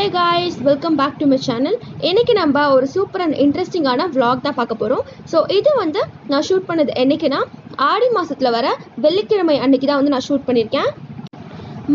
Welcome back to my channel இன்னைக்கு நம்ம ஒரு சூப்பர் அண்ட் இன்ட்ரெஸ்டிங்கான vlog தான் பார்க்க போகிறோம் ஸோ இது வந்து நான் ஷூட் பண்ணது என்னைக்குன்னா ஆடி மாதத்தில் வர வெள்ளிக்கிழமை அன்னைக்கு தான் வந்து நான் ஷூட் பண்ணியிருக்கேன்.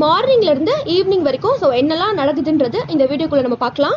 மார்னிங்லேருந்து ஈவினிங் வரைக்கும் ஸோ என்னெல்லாம் நடக்குதுன்றது இந்த வீடியோக்குள்ளே நம்ம பார்க்கலாம்.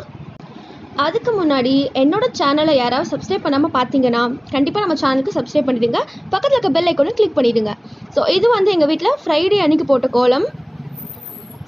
அதுக்கு முன்னாடி என்னோட சேனலை யாராவது சப்ஸ்கிரைப் பண்ணாமல் பார்த்தீங்கன்னா கண்டிப்பாக நம்ம சேனலுக்கு சப்ஸ்கிரைப் பண்ணிடுங்க. பக்கத்தில் இருக்க பெல் ஐக்கோனும் கிளிக் பண்ணிவிடுங்க ஸோ இது வந்து எங்கள் வீட்டில் ஃப்ரைடே அன்றைக்கி போட்ட கோலம்.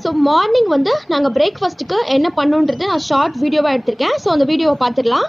ஸோ மார்னிங் வந்து நாங்கள் பிரேக்ஃபாஸ்ட்டுக்கு என்ன பண்ணுன்றது நான் ஷார்ட் வீடியோவாக எடுத்திருக்கேன். ஸோ அந்த வீடியோவை பார்த்துடலாம்.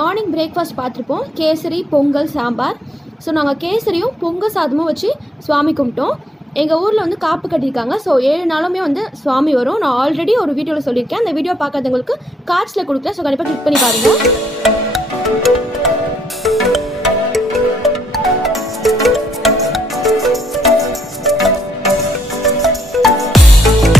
மார்னிங் பிரேக்ஃபாஸ்ட் பார்த்துருப்போம். கேசரி பொங்கல் சாம்பார். ஸோ நாங்கள் கேசரியும் பொங்கல் சாதமும் வச்சு சுவாமி கும்பிட்டோம். எங்கள் ஊரில் வந்து காப்பு கட்டியிருக்காங்க. ஸோ ஏழு நாளுமே வந்து சுவாமி வரும். நான் ஆல்ரெடி ஒரு வீடியோவில் சொல்லியிருக்கேன். அந்த வீடியோ பார்க்காதவங்களுக்கு கார்ட்ஸில் கொடுக்குறேன். ஸோ கண்டிப்பாக கிளிக் பண்ணி பாருங்கள்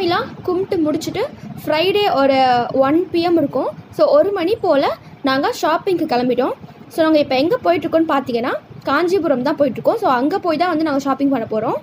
சாமிலாம் கும்பிட்டு முடிச்சுட்டு ஃப்ரைடே ஒரு ஒன் பிஎம் இருக்கும். ஸோ ஒரு மணி போல் நாங்கள் ஷாப்பிங்க்கு கிளம்பிட்டோம். ஸோ நாங்கள் இப்போ எங்கே போயிட்டுருக்கோன்னு பார்த்தீங்கன்னா காஞ்சிபுரம் தான் போயிட்டுருக்கோம். ஸோ அங்கே போய் தான் வந்து நாங்கள் ஷாப்பிங் பண்ண போகிறோம்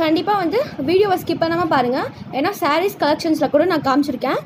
கண்டிப்பாக வந்து வீடியோவை ஸ்கிப் பண்ணாமல் பாருங்கள் ஏன்னா சாரீஸ் கலெக்ஷன்ஸில் கூட நான் காமிச்சிருக்கேன்.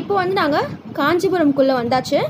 இப்போ வந்து நாங்கள் காஞ்சிபுரம்குள்ளே வந்தாச்சு.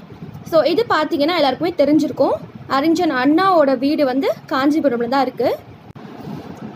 ஸோ இது பார்த்தீங்கன்னா எல்லாருக்குமே தெரிஞ்சிருக்கும். அறிஞன் அண்ணாவோட வீடு வந்து காஞ்சிபுரமில் தான் இருக்குது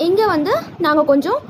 இங்கே வந்து நாங்கள் கொஞ்சம்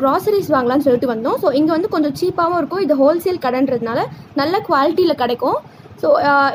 க்ராசரிஸ் வாங்கலாம்னு சொல்லிட்டு வந்தோம். ஸோ இங்கே வந்து கொஞ்சம் சீப்பாகவும் இருக்கும். இது ஹோல்சேல் கடைன்றதுனால நல்ல குவாலிட்டியில் கிடைக்கும். ஸோ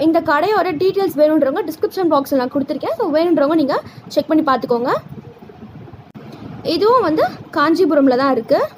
இந்த கடையோட டீட்டெயில்ஸ் வேணுன்றவங்க டிஸ்கிரிப்ஷன் பாக்ஸில் நான் கொடுத்துருக்கேன். ஸோ வேணுன்றவங்க நீங்கள் செக் பண்ணி பார்த்துக்கோங்க. இதுவும் வந்து காஞ்சிபுரமில் தான் இருக்குது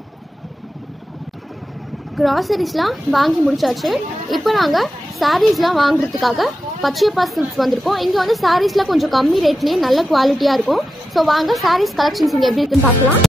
க்ராசரிஸ்லாம் வாங்கி முடிச்சாச்சு. இப்போ நாங்கள் சாரீஸ்லாம் வாங்குறதுக்காக பச்சையப்பா சில்க்ஸ் வந்திருக்கோம். இங்கே வந்து சாரீஸ்லாம் கொஞ்சம் கம்மி ரேட்லேயே நல்ல குவாலிட்டியாக இருக்கும். ஸோ வாங்க சாரீஸ் கலெக்ஷன்ஸ் இங்கே எப்படி இருக்குன்னு பார்க்கலாம்.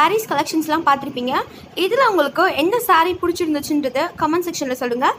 Sarees கலெக்ஷன்ஸ்லாம் பார்த்துருப்பீங்க. இதில் உங்களுக்கு எந்த saree பிடிச்சிருந்துச்சுன்றது கமெண்ட் செக்ஷனில் சொல்லுங்கள்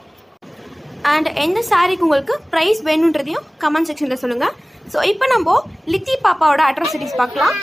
அண்ட் எந்த சாரீக்கு உங்களுக்கு ப்ரைஸ் வேணுன்றதையும் கமெண்ட் செக்ஷனில் சொல்லுங்கள் ஸோ இப்போ நம்ம லித்தி பாப்பாவோட அட்ராசிட்டிஸ் பார்க்கலாம்.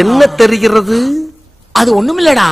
என்ன தெரிகிறது? அது ஒண்ணுமில்லடா.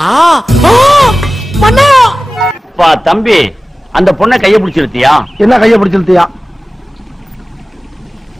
தம்பி அந்த பொண்ணை கைய பிடிச்சு இழுத்தியா என்ன கைய பிடிச்சிருத்தியா?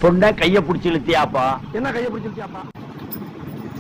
பொண்ணை கைய பிடிச்சு இழுத்தியாப்பா. என்ன கைய பிடிச்சிருத்தியாப்பா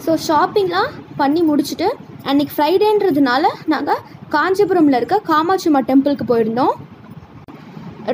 ஸோ ஷாப்பிங்லாம் பண்ணி முடிச்சுட்டு அன்னைக்கு ஃப்ரைடேன்றதுனால நாங்கள் காஞ்சிபுரமில் இருக்க காமாட்சி அம்மா டெம்பிளுக்கு போயிருந்தோம்.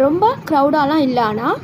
ரொம்ப க்ரௌடாலாம் இல்லை ஆனால்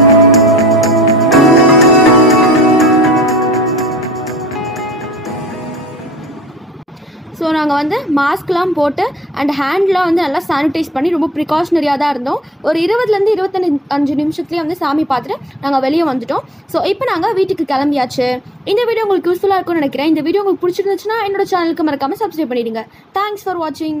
மாஸ்க்லாம் போட்டு அண்ட் ஹேண்ட்லாம் வந்து நல்லா சானிடைஸ் பண்ணி ரொம்ப ப்ரிகாஷனரியாக தான் இருந்தோம். ஒரு இருபதுலேருந்து இருபத்தஞ்சு அஞ்சு நிமிஷத்துலேயே வந்து சாமி பார்த்துட்டு நாங்கள் வெளியே வந்துட்டோம். ஸோ இப்போ நாங்கள் வீட்டுக்கு கிளம்பியாச்சு. இந்த வீடியோ உங்களுக்கு யூஸ்ஃபுல்லாக இருக்கும்னு நினைக்கிறேன். இந்த வீடியோ உங்களுக்கு பிடிச்சிருந்துச்சுன்னா என்னோட சேனலுக்கு மறக்காமல் சப்ஸ்கிரைப் பண்ணிடுங்க. தேங்க்ஸ் ஃபார் வாட்சிங்